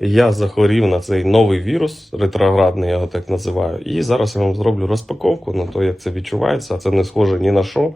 Я захворів на цей новий вірус, ретроградний, я його так називаю. І зараз я вам зроблю розпаковку на те, як це відчувається. Це не схоже ні на що,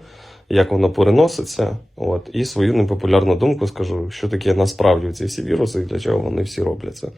як воно переноситься. От, і свою непопулярну думку скажу, що таке насправді ці всі віруси і для чого вони всі робляться.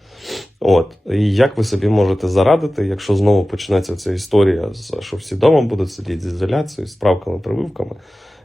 От. І як ви собі можете зарадити, якщо знову почнеться ця історія, що всі вдома будуть сидіти з ізоляцією, з справками, прививками.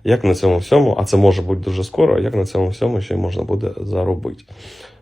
Як на цьому всьому, а це може бути дуже скоро, як на цьому всьому ще можна буде заробити.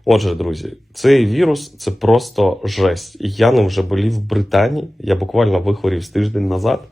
Отже, друзі, цей вірус це просто жесть. Я ним вже болів в Британії. Я буквально вихворів з тиждень назад,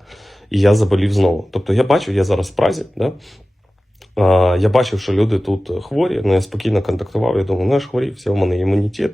і я заболів знову. Тобто я бачу, я зараз в Празі, да? Я бачив, що люди тут хворі, ну я спокійно контактував. Я думаю, ну я ж хворів, все, у мене імунітет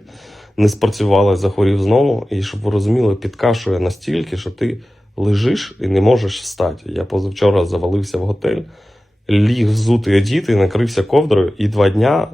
не спрацювало, захворів знову. І щоб ви розуміли, підкашує настільки, що ти лежиш і не можеш встати. Я позавчора завалився в готель, ліг взутий одіти, накрився ковдрою, і два дня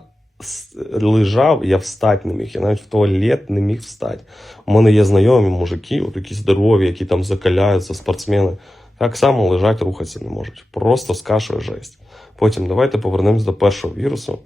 лежав, я встати не міг. Я навіть в туалет не міг встати. У мене є знайомі мужики, от такі здорові, які там закаляються, спортсмени. Так само лежать, рухатися не можуть. Просто скашує жесть. Потім давайте повернемось до першого вірусу.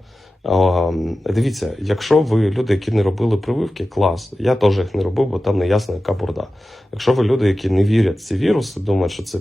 Дивіться, якщо ви люди, які не робили прививки, клас. Я теж їх не робив, бо там не ясно, яка бурда. Якщо ви люди, які не вірять в ці віруси, думають, що це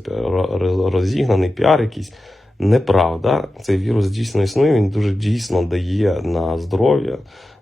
розігнаний піар якийсь, неправда. Цей вірус дійсно існує, він дуже дійсно дає на здоров'я,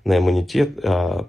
на імунітет.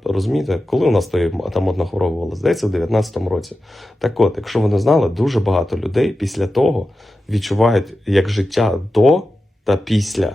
Розумієте, коли у нас та модна хвороба? Здається, в 19-му році. Так от, якщо ви не знали, дуже багато людей після того відчувають як життя до та після.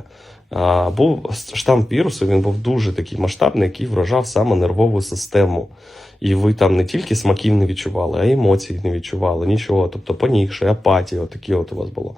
А, був штам вірусу, він був дуже такий масштабний, який вражав саме нервову систему. І ви там не тільки смаків не відчували, а емоцій не відчували, нічого. Тобто понігше, апатія, отакі от у вас було.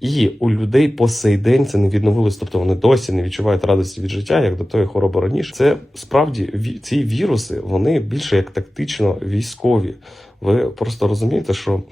І у людей по сей день це не відновилось, тобто вони досі не відчувають радості від життя, як до тої хвороби раніше. Це справді ці віруси, вони більше як тактично військові. Ви просто розумієте, що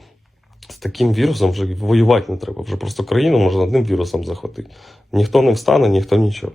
з таким вірусом вже воювати не треба. Вже просто країну можна одним вірусом захватити. Ніхто не встане, ніхто нічого.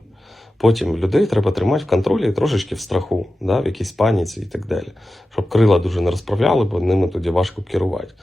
Потім людей треба тримати в контролі і трошечки в страху, да, в якійсь паніці і так далі. Щоб крила дуже не розправляли, бо ними тоді важко керувати.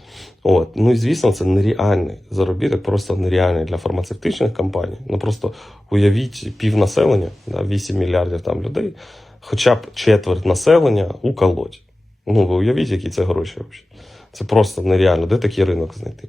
От. Ну і звісно, це нереальний заробіток, просто нереальний для фармацевтичних компаній. Ну просто уявіть пів населення, да, 8 мільярдів там людей, хоча б четверть населення уколоть. Ну, ви уявіть, які це гроші взагалі. Це просто нереально. Де такий ринок знайти?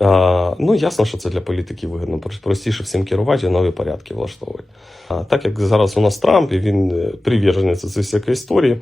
А, ну, ясно, що це для політиків вигідно. Простіше всім керувати і нові порядки влаштовувати. А, так як зараз у нас Трамп, і він е, приверженець цієї всякої історії,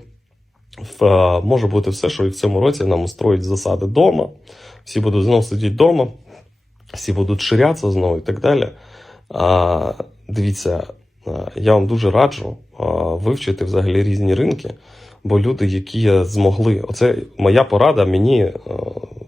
в, а, може бути все, що і в цьому році нам устроїть засади вдома. Всі будуть знову сидіти вдома, всі будуть ширятися знову і так далі. А, дивіться, а, я вам дуже раджу а, вивчити взагалі різні ринки, бо люди, які змогли, оце моя порада мені е,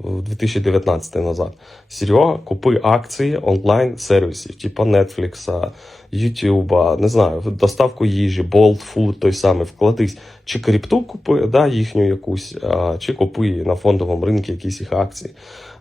в 2019 назад. Серега, купи акції онлайн-сервісів, типу Netflix, YouTube, не знаю, доставку їжі, Bolt Food, той самий, вкладись. Чи крипту купи, да, їхню якусь, чи купи на фондовому ринку якісь їх акції.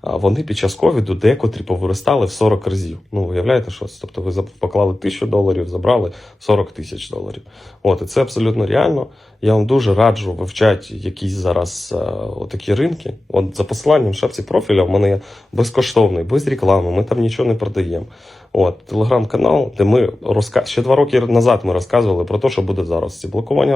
Вони під час ковіду декотрі повиростали в 40 разів. Ну, уявляєте, що це? Тобто ви поклали тисячу доларів, забрали 40 тисяч доларів. От, і це абсолютно реально. Я вам дуже раджу вивчати якісь зараз а, отакі ринки. От за посиланням в шапці профіля в мене є безкоштовний, без реклами, ми там нічого не продаємо. От, телеграм-канал, де ми розка... ще два роки назад ми розказували про те, що буде зараз. Ці блокування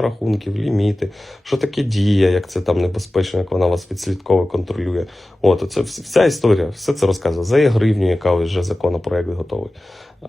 рахунків, ліміти, що таке дія, як це там небезпечно, як вона вас відслідково контролює. От, це вс- вся історія, все це розказує. За гривню, яка вже законопроект готовий.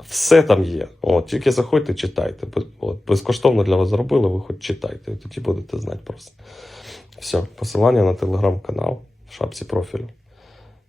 Все там є. От, тільки заходьте, читайте. От, безкоштовно для вас зробили, ви хоч читайте, і тоді будете знати просто. Все, посилання на телеграм-канал в шапці профілю.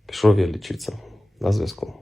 Пішов я лічитися. На зв'язку.